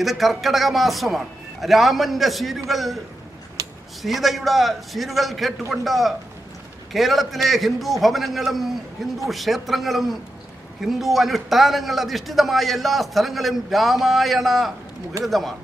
ഇത് കർക്കടക മാസമാണ്. രാമന്റെ സീരുകൾ സീതയുടെ സീരുകൾ കേട്ടുകൊണ്ട് കേരളത്തിലെ ഹിന്ദു ഭവനങ്ങളും ഹിന്ദു ക്ഷേത്രങ്ങളും ഹിന്ദു അനുഷ്ഠാനങ്ങൾ അധിഷ്ഠിതമായ എല്ലാ സ്ഥലങ്ങളും രാമായണ മുഖരിതമാണ്.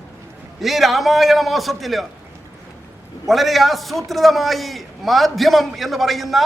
ഈ രാമായണ മാസത്തിൽ വളരെ ആസൂത്രിതമായി മാധ്യമം എന്ന് പറയുന്ന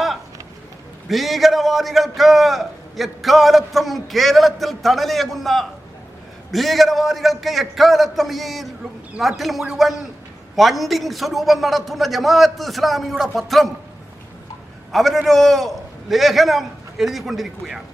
ഭീകരവാദികൾക്ക് എക്കാലത്തും കേരളത്തിൽ തണലേകുന്ന ഭീകരവാദികൾക്ക് എക്കാലത്തും ഈ നാട്ടിൽ മുഴുവൻ ഫണ്ടിങ് സ്വരൂപം നടത്തുന്ന ജമാഅത്ത് ഇസ്ലാമിയുടെ പത്രം അവരൊരു ലേഖനം എഴുതിക്കൊണ്ടിരിക്കുകയാണ്.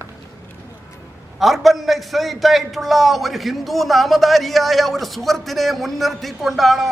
അർബൻ എക്സൈറ്റ് ആയിട്ടുള്ള ഒരു ഹിന്ദു നാമധാരിയായ ഒരു സുഹൃത്തിനെ മുൻനിർത്തിക്കൊണ്ടാണ്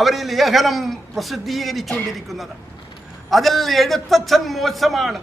അവർ ലേഖനം പ്രസിദ്ധീകരിച്ചുകൊണ്ടിരിക്കുന്നത്. അതിൽ എഴുത്തച്ഛൻ മോശമാണ്.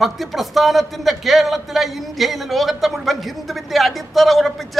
ഭക്തി പ്രസ്ഥാനത്തിന്റെ കേരളത്തിലെ ഇന്ത്യയിലെ ലോകത്തെ മുഴുവൻ ഹിന്ദുവിന്റെ അടിത്തറ ഉറപ്പിച്ച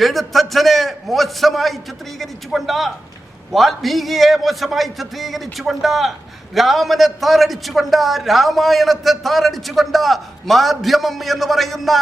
എഴുത്തച്ഛനെ മോശമായി ചിത്രീകരിച്ചുകൊണ്ട് വാൽമീകിയെ മോശമായി ചിത്രീകരിച്ചുകൊണ്ട് രാമനെ താറടിച്ചുകൊണ്ട് രാമായണത്തെ താറടിച്ചുകൊണ്ട് മാധ്യമം എന്ന് പറയുന്ന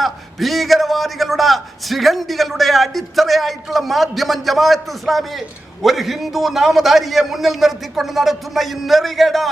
ഭീകരവാദികളുടെ ശിഖണ്ഡികളുടെ അടിത്തറയായിട്ടുള്ള മാധ്യമം ജമാഅത്ത് ഇസ്ലാമി ഒരു ഹിന്ദു നാമധാരിയെ മുന്നിൽ നിർത്തിക്കൊണ്ട് നടത്തുന്ന ഈ നെറികേട്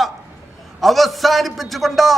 അവസാനിപ്പിച്ചുകൊണ്ട്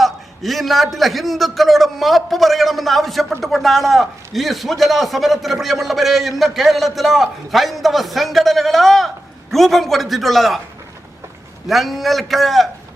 ഈ നാട്ടിലെ ഹിന്ദുക്കളോട് മാപ്പ് പറയണമെന്ന് ആവശ്യപ്പെട്ടുകൊണ്ടാണ് ഈ സൂചനാ സമരത്തിന് പ്രിയമുള്ളവരെ ഇന്ന് കേരളത്തിലെ ഹൈന്ദവ സംഘടനകൾ രൂപം കൊടുത്തിട്ടുള്ളത്. ഞങ്ങൾക്ക്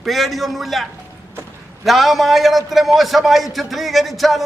പേടിയൊന്നുമില്ല. രാമായണത്തിനെ മോശമായി ചിത്രീകരിച്ചാൽ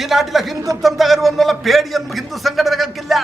ഈ നാട്ടിലെ ഹിന്ദുത്വം തകരുമെന്നുള്ള പേടിയൊന്നും ഹിന്ദു സംഘടനകൾക്കില്ല.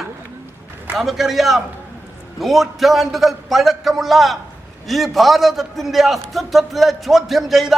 നമുക്കറിയാം നൂറ്റാണ്ടുകൾ പഴക്കമുള്ള ഈ ഭാരതത്തിന്റെ അസ്തിത്വത്തിലെ ചോദ്യം ചെയ്ത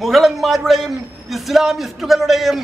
മുഗളന്മാരുടെയും ഇസ്ലാമിസ്റ്റുകളുടെയും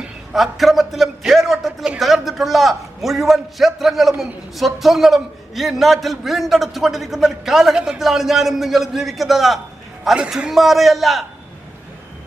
അക്രമത്തിലും തേരോട്ടത്തിലും തകർന്നിട്ടുള്ള മുഴുവൻ ക്ഷേത്രങ്ങളും സ്വത്വങ്ങളും ഈ നാട്ടിൽ വീണ്ടെടുത്തുകൊണ്ടിരിക്കുന്ന ഒരു കാലഘട്ടത്തിലാണ് ഞാനും നിങ്ങൾ ജീവിക്കുന്നത്. അത് ചുമ്മാതെയല്ല.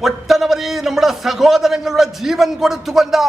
ഒട്ടനവധി നമ്മുടെ സഹോദരങ്ങളുടെ ജീവൻ കൊടുത്തുകൊണ്ട്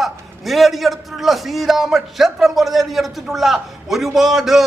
നേടിയെടുത്തിട്ടുള്ള ശ്രീരാമ ക്ഷേത്രം പോലെ നേടിയെടുത്തിട്ടുള്ള ഒരുപാട്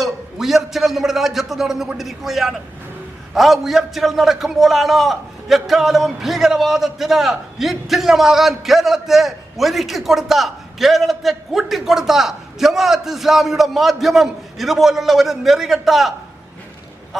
ഉയർച്ചകൾ നമ്മുടെ രാജ്യത്ത് നടന്നുകൊണ്ടിരിക്കുകയാണ്. ആ ഉയർച്ചകൾ നടക്കുമ്പോഴാണ് എക്കാലവും ഭീകരവാദത്തിന് ഈറ്റില്ലമാകാൻ കേരളത്തെ ഒരുക്കി കൊടുത്ത കേരളത്തെ കൂട്ടിക്കൊടുത്ത ജമാഅത്ത് ഇസ്ലാമിയുടെ മാധ്യമം ഇതുപോലുള്ള ഒരു നെറികെട്ട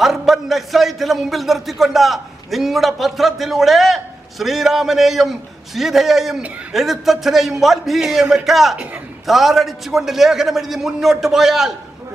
അർബൻ നക്സൈറ്റിന് മുമ്പിൽ നിർത്തിക്കൊണ്ട് നിങ്ങളുടെ പത്രത്തിലൂടെ ശ്രീരാമനെയും സീതയെയും എഴുത്തച്ഛനെയും വാൽമീകിയെയും ഒക്കെ താറടിച്ചുകൊണ്ട് ലേഖനം എഴുതി മുന്നോട്ട് പോയാൽ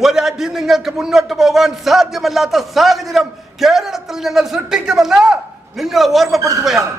ഒരടി നിങ്ങൾക്ക് മുന്നോട്ട് പോകാൻ സാധ്യമല്ലാത്ത സാഹചര്യം കേരളത്തിൽ ഞങ്ങൾ സൃഷ്ടിക്കുമെന്ന് നിങ്ങൾ ഓർമ്മപ്പെടുത്തുകയാണ്.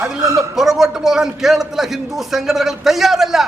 അതിൽ നിന്ന് പുറകോട്ട് പോകാൻ കേരളത്തിലെ ഹിന്ദു സംഘടനകൾ തയ്യാറല്ല.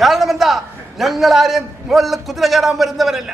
കാരണം എന്താ? ഞങ്ങൾ ആരെയും മുകളിൽ കുതിര കയറാൻ വരുന്നവരല്ല.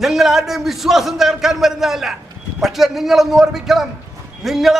ഞങ്ങൾ ആരുടെയും വിശ്വാസം തകർക്കാൻ വരുന്നതല്ല. പക്ഷെ നിങ്ങളൊന്ന് ഓർമ്മിക്കണം. നിങ്ങൾ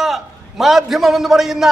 മാധ്യമം എന്ന് പറയുന്ന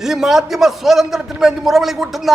ഈ മാധ്യമ സ്വാതന്ത്ര്യത്തിന് വേണ്ടി മുറവിളി കൂട്ടുന്ന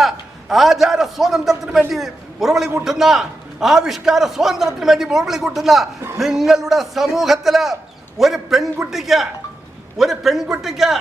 ആചാര സ്വാതന്ത്ര്യത്തിന് വേണ്ടി മുറവിളി കൂട്ടുന്ന ആവിഷ്കാര സ്വാതന്ത്ര്യത്തിന് വേണ്ടി മുറവിളി കൂട്ടുന്ന നിങ്ങളുടെ സമൂഹത്തിൽ ഒരു പെൺകുട്ടിക്ക് ഒരു പെൺകുട്ടിക്ക്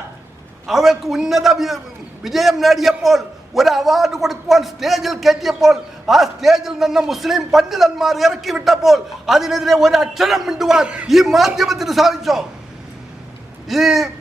അവൾക്ക് ഉന്നത വിജയം നേടിയപ്പോൾ ഒരു അവാർഡ് കൊടുക്കുവാൻ സ്റ്റേജിൽ കയറ്റിയപ്പോൾ ആ സ്റ്റേജിൽ നിന്ന് മുസ്ലിം പണ്ഡിതന്മാർ ഇറക്കി വിട്ടപ്പോൾ അതിനെതിരെ ഒരു അക്ഷരം മിണ്ടുവാൻ ഈ മാധ്യമത്തിന് സാധിച്ചോ? ഈ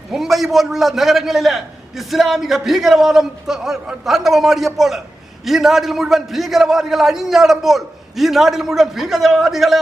മുംബൈ പോലുള്ള നഗരങ്ങളിലെ ഇസ്ലാമിക ഭീകരവാദം താണ്ഡവമാടിയപ്പോൾ ഈ നാടിൽ മുഴുവൻ ഭീകരവാദികൾ അഴിഞ്ഞാടുമ്പോൾ ഈ നാടിൽ മുഴുവൻ ഭീകരവാദികൾ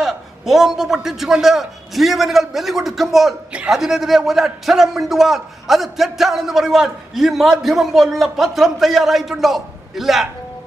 ബോംബ് പൊട്ടിച്ചുകൊണ്ട് ജീവനുകൾ ബലി കൊടുക്കുമ്പോൾ അതിനെതിരെ ഒരക്ഷരം മിണ്ടുവാൻ അത് തെറ്റാണെന്ന് പറയുവാൻ ഈ മാധ്യമം പോലുള്ള പത്രം തയ്യാറായിട്ടുണ്ടോ? ഇല്ല.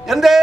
എന്തേ?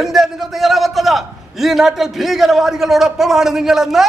എന്തേ നിങ്ങൾ തയ്യാറാവാത്തത്? ഈ നാട്ടിൽ ഭീകരവാദികളോടൊപ്പമാണ് നിങ്ങളെന്ന്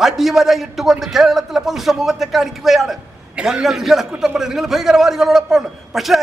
അടിവര ഇട്ടുകൊണ്ട് കേരളത്തിലെ പൊതുസമൂഹത്തെ കാണിക്കുകയാണ്. ഞങ്ങൾ നിങ്ങളെ കുറ്റം പറയും. നിങ്ങൾ ഭീകരവാദികളോടൊപ്പമാണ്. പക്ഷേ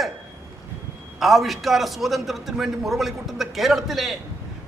ആവിഷ്കാര സ്വാതന്ത്ര്യത്തിന് വേണ്ടി മുറവിളി കൂട്ടുന്ന കേരളത്തിലെ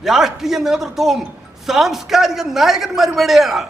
രാഷ്ട്രീയ നേതൃത്വവും സാംസ്കാരിക നായകന്മാരും എവിടെയാണ്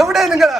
എവിടെ നിങ്ങൾ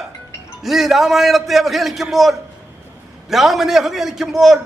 ഈ രാമായണത്തെ അവഹേളിക്കുമ്പോൾ രാമനെ അവഹേളിക്കുമ്പോൾ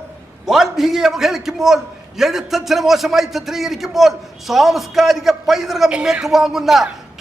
വാൽമീകിയെ അവഹേളിക്കുമ്പോൾ എഴുത്തച്ഛനെ മോശമായി ചിത്രീകരിക്കുമ്പോൾ സാംസ്കാരിക പൈതൃകം ഏറ്റുവാങ്ങുന്ന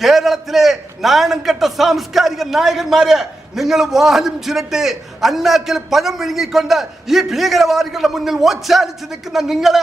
കേരളത്തിലെ നാണം കെട്ട സാംസ്കാരിക നായകന്മാരെ നിങ്ങൾ വാഹനം ചുരുട്ടി അണ്ണാക്കിൽ പഴം വിഴുങ്ങിക്കൊണ്ട് ഈ ഭീകരവാദികളുടെ മുന്നിൽ ഓച്ചാലിച്ച് നിൽക്കുന്ന നിങ്ങൾ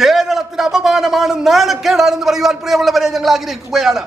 കേരളത്തിന് അപമാനമാണ് നാണക്കേടാണെന്ന് പറയുവാൻ പ്രിയമുള്ളവരെ ഞങ്ങൾ ആഗ്രഹിക്കുകയാണ്.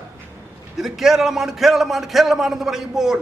ഇത് കേരളമാണ് കേരളമാണ് കേരളമാണെന്ന് പറയുമ്പോൾ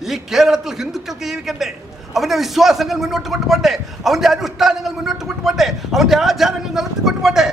ഈ കേരളത്തിൽ ഹിന്ദുക്കൾക്ക് ജീവിക്കണ്ടേ? അവന്റെ വിശ്വാസങ്ങൾ മുന്നോട്ട് കൊണ്ടുപോട്ടെ അവന്റെ അനുഷ്ഠാനങ്ങൾ മുന്നോട്ട് കൊണ്ടുപോട്ടെ അവന്റെ ആചാരങ്ങൾ നടത്തിക്കൊണ്ടുപോട്ടെ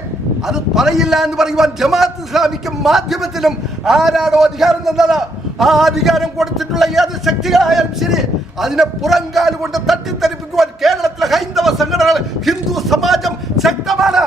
പറയില്ല എന്ന് പറയുവാൻ ജമാഅത്ത് ഇസ്ലാമിക്കും മാധ്യമത്തിനും ആരാണോ അധികാരം തന്നത്? ആ അധികാരം കൊടുത്തിട്ടുള്ള ഏത് ശക്തികളായാലും ശരി അതിനെ പുറങ്കാൽ കൊണ്ട് തട്ടിത്തെറിപ്പിക്കുവാൻ കേരളത്തിലെ ഹൈന്ദവ സംഘടനകൾ ഹിന്ദു സമാജം ശക്തമാണ്.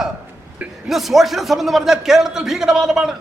ഇന്ന് സോഷ്യലിസം എന്ന് പറഞ്ഞാൽ കേരളത്തിൽ ഭീകരവാദമാണ്.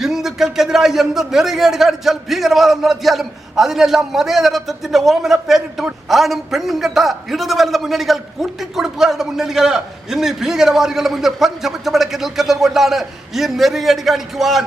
ഹിന്ദുക്കൾക്കെതിരായി എന്ത് നെറികേട് കാണിച്ചാൽ ഭീകരവാദം നടത്തിയാലും അതിനെല്ലാം മതേതരത്വത്തിന്റെ ഓമന പേരിട്ട് ആണും പെണ്ണും കെട്ട ഇടതു വലത മുന്നണികൾ കൂട്ടിക്കൊടുപ്പുകാരുടെ മുന്നണികൾ ഇന്ന് ഭീകരവാദികളുടെ മുന്നിൽ പഞ്ചപച്ചമടക്കി നിൽക്കുന്നത് കൊണ്ടാണ് ഈ നെറികേട് കാണിക്കുവാൻ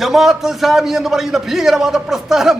ജമാഅത്ത് ഇസ്ലാമി എന്ന് പറയുന്ന ഭീകരവാദ പ്രസ്ഥാനം.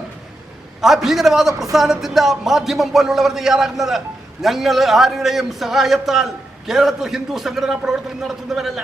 ആ ഭീകരവാദ പ്രസ്ഥാനത്തിന്റെ മാധ്യമം പോലുള്ളവർ തയ്യാറാകുന്നത് ഞങ്ങൾ ആരുടെയും സഹായത്താൽ കേരളത്തിൽ ഹിന്ദു സംഘടനാ പ്രവർത്തനം നടത്തുന്നവരല്ല.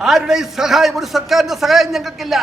ആരുടെയും സഹായം ഒരു സർക്കാരിന്റെ സഹായം ഞങ്ങൾക്കില്ല.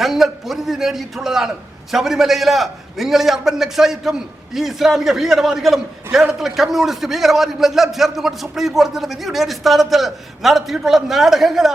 ഞങ്ങൾ പൊരുതി നേടിയിട്ടുള്ളതാണ്. ശബരിമലയിൽ നിങ്ങൾ ഈ അർബൻ നക്സൈറ്റും ഈ ഇസ്ലാമിക ഭീകരവാദികളും കേരളത്തിലെ കമ്മ്യൂണിസ്റ്റ് ഭീകരവാദികളും എല്ലാം ചേർന്നുകൊണ്ട് സുപ്രീം കോടതിയുടെ വിധിയുടെ അടിസ്ഥാനത്തിൽ നടത്തിയിട്ടുള്ള നാടകങ്ങൾ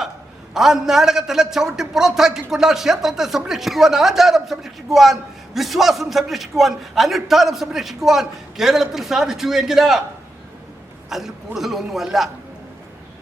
ആ നാടകത്തിലെ ചവിട്ടി പുറത്താക്കിക്കൊണ്ട് ആ ക്ഷേത്രത്തെ സംരക്ഷിക്കുവാൻ ആചാരം സംരക്ഷിക്കുവാൻ വിശ്വാസം സംരക്ഷിക്കുവാൻ അനുഷ്ഠാനം സംരക്ഷിക്കുവാൻ കേരളത്തിൽ സാധിച്ചു എങ്കിൽ അതിൽ കൂടുതലൊന്നുമല്ല.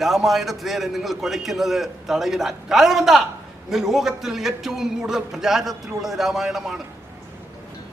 രാമായണത്തിലേറെ നിങ്ങൾ കൊലയ്ക്കുന്നത് തടയിടാൻ. കാരണം എന്താ ഇന്ന് ലോകത്തിൽ ഏറ്റവും കൂടുതൽ പ്രചാരത്തിലുള്ളത് രാമായണമാണ്.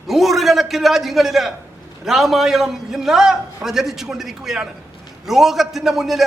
നൂറുകണക്കിന് രാജ്യങ്ങളിൽ രാമായണം ഇന്ന് പ്രചരിച്ചു കൊണ്ടിരിക്കുകയാണ്. ലോകത്തിന്റെ മുന്നിൽ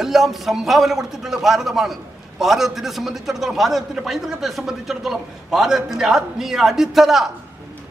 എല്ലാം സംഭാവന കൊടുത്തിട്ടുള്ള ഭാരതമാണ്. ഭാരതത്തിനെ സംബന്ധിച്ചിടത്തോളം ഭാരതത്തിന്റെ പൈതൃകത്തെ സംബന്ധിച്ചിടത്തോളം ഭാരതത്തിന്റെ ആത്മീയ അടിത്തറ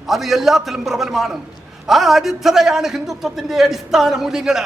അത് എല്ലാത്തിലും പ്രബലമാണ്. ആ അടിത്തറയാണ് ഹിന്ദുത്വത്തിന്റെ അടിസ്ഥാന മൂല്യങ്ങൾ.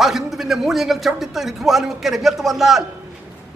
ആ ഹിന്ദുവിന്റെ മൂല്യങ്ങൾ ചവിട്ടിത്തെറിക്കുവാനും ഒക്കെ രംഗത്ത് വന്നാൽ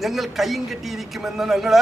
ഞങ്ങൾ കൈയും കെട്ടിയിരിക്കുമെന്ന് ഞങ്ങൾ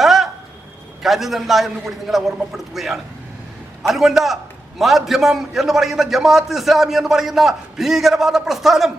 കരുതണ്ട എന്ന് കൂടി നിങ്ങളെ ഓർമ്മപ്പെടുത്തുകയാണ്. അതുകൊണ്ട് മാധ്യമം എന്ന് പറയുന്ന ജമാഅത്ത് ഇസ്ലാമി എന്ന് പറയുന്ന ഭീകരവാദ പ്രസ്ഥാനം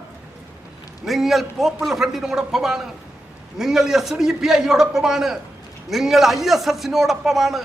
നിങ്ങൾ പോപ്പുലർ ഫ്രണ്ടിനോടൊപ്പമാണ് നിങ്ങൾ എസ് ഡി പി ഐയോടൊപ്പമാണ് നിങ്ങൾ ഐ എസ് എസിനോടൊപ്പമാണ്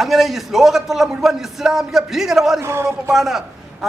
അങ്ങനെ ഈ ലോകത്തുള്ള മുഴുവൻ ഇസ്ലാമിക ഭീകരവാദികളോടൊപ്പമാണ്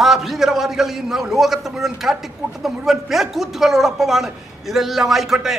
ആ ഭീകരവാദികൾ ഈ ലോകത്ത് മുഴുവൻ കാട്ടിക്കൂട്ടുന്ന മുഴുവൻ പേക്കൂത്തുകളോടൊപ്പമാണ് ഇതെല്ലാം ആയിക്കോട്ടെ.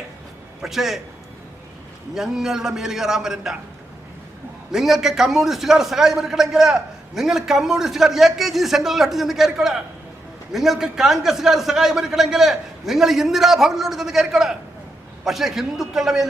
പക്ഷേ ഞങ്ങളുടെ മേൽ കയറാൻ വരണ്ട. നിങ്ങൾക്ക് കമ്മ്യൂണിസ്റ്റുകാർ സഹായമൊരുക്കണമെങ്കിൽ നിങ്ങൾ കമ്മ്യൂണിസ്റ്റുകാർ എ കെ ജി സെന്ററിലോട്ട് ചെന്ന് കയറിക്കോളാം. നിങ്ങൾക്ക് കോൺഗ്രസ്സുകാർ സഹായമൊരുക്കണമെങ്കിൽ നിങ്ങൾ ഇന്ദിരാഭവനിലോട്ട് ചെന്ന് കയറിക്കോളെ. പക്ഷേ ഹിന്ദുക്കളുടെ മേൽ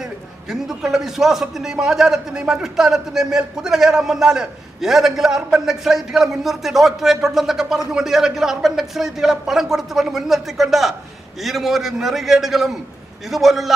ഹിന്ദുക്കളുടെ വിശ്വാസത്തിന്റെയും ആചാരത്തിന്റെയും അനുഷ്ഠാനത്തിന്റെയും മേൽ കുതിര കയറാൻ വന്നാൽ ഏതെങ്കിലും അർബൻ നക്സലൈറ്റുകളെ മുൻനിർത്തി ഡോക്ടറേറ്റ് ഉണ്ടെന്നൊക്കെ പറഞ്ഞുകൊണ്ട് ഏതെങ്കിലും അർബൻ നക്സലൈറ്റുകളെ പണം കൊടുത്തുകൊണ്ട് മുൻനിർത്തിക്കൊണ്ട് ഇതുമൊരു നെറികേടുകളും ഇതുപോലുള്ള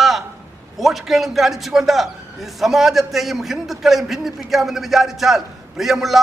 പോഷ്കളും കാണിച്ചുകൊണ്ട് ഈ സമാജത്തെയും ഹിന്ദുക്കളെയും ഭിന്നിപ്പിക്കാമെന്ന് വിചാരിച്ചാൽ പ്രിയമുള്ള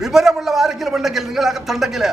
വിവരമുള്ള ആരെങ്കിലും ഉണ്ടെങ്കിൽ നിങ്ങളകത്തുണ്ടെങ്കിൽ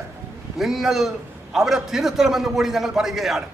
നിങ്ങൾ അവരെ തിരുത്തണമെന്ന് കൂടി ഞങ്ങൾ പറയുകയാണ്.